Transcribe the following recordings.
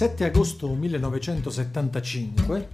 7 agosto 1975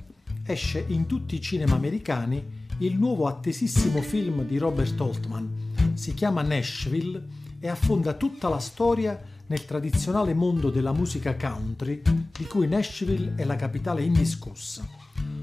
esce in tutti i cinema americani il nuovo attesissimo film di Robert Altman. Si chiama Nashville e affonda tutta la storia nel tradizionale mondo della musica country di cui Nashville è la capitale indiscussa.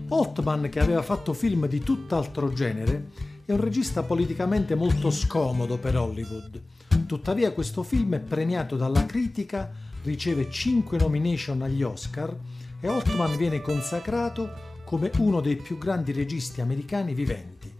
Altman, che aveva fatto film di tutt'altro genere, è un regista politicamente molto scomodo per Hollywood. Tuttavia questo film è premiato dalla critica, riceve 5 nomination agli Oscar e Altman viene consacrato come uno dei più grandi registi americani viventi.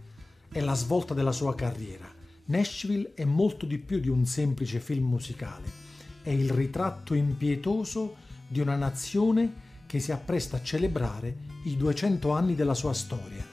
È la svolta della sua carriera. Nashville è molto di più di un semplice film musicale. È il ritratto impietoso di una nazione che si appresta a celebrare i 200 anni della sua storia.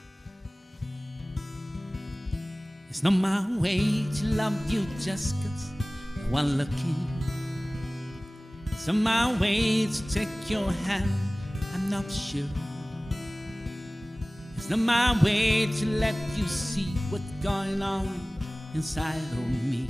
It's not my way to love you just cause you are looking. Not my way to take your hand, I'm not sure. It's not my way to let you see what's going on inside of me.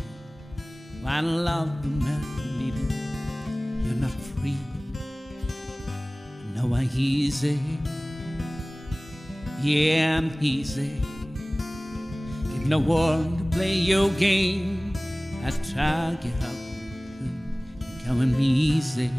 I love you, man, you're not free. No, I'm easy. Yeah, I'm easy. Give no one to play your game. I try to get up, coming easy.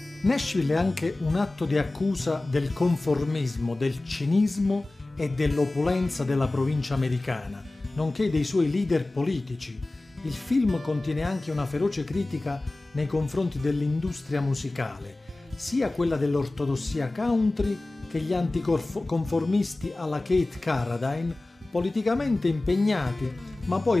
Nashville è anche un atto di accusa del conformismo, del cinismo e dell'opulenza della provincia americana, nonché dei suoi leader politici. Il film contiene anche una feroce critica nei confronti dell'industria musicale, sia quella dell'ortodossia country che gli anticonformisti alla Kate Carradine, politicamente impegnati ma poi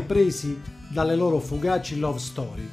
presi dalle loro fugaci love story.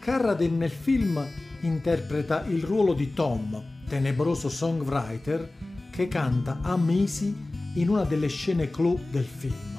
Carradine nel film interpreta il ruolo di Tom, tenebroso songwriter, che canta Amisi in una delle scene clou del film.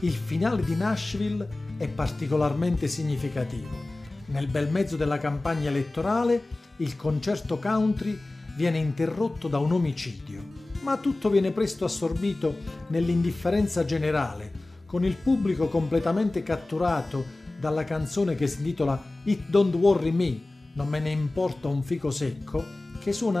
Il finale di Nashville è particolarmente significativo. Nel bel mezzo della campagna elettorale, il concerto country viene interrotto da un omicidio, ma tutto viene presto assorbito nell'indifferenza generale, con il pubblico completamente catturato dalla canzone che si intitola It Don't Worry Me, non me ne importa un fico secco, che suona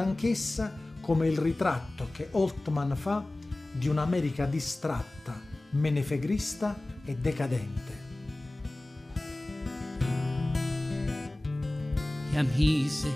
anch'essa come il ritratto che Altman fa di un'America distratta, menefegrista e decadente. I'm easy,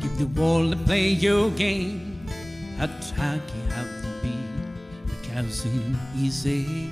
give the world to play your game. To have to be because it's easy.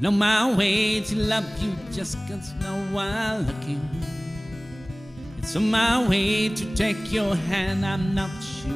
know my way to love you just cause no one looking. It's on my way to take your hand, I'm not sure.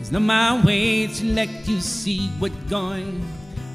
It's not my way to let you see what's going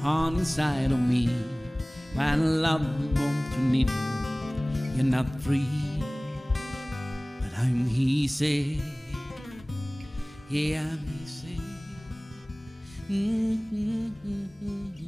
on inside of me. When love won't you need you're not free. I'm easy. Yeah, I'm easy. Mm-hmm.